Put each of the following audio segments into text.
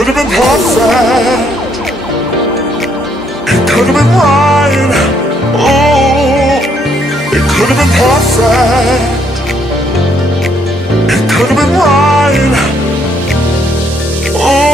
Could have been perfect. It could have been right. Oh, it could have been perfect. It could have been right. Oh,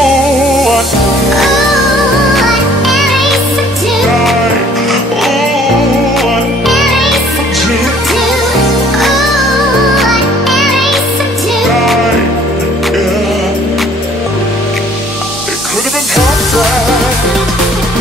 perfect.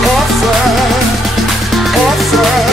Perfect. Perfect.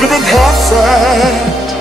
Could have been perfect.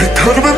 It could have been.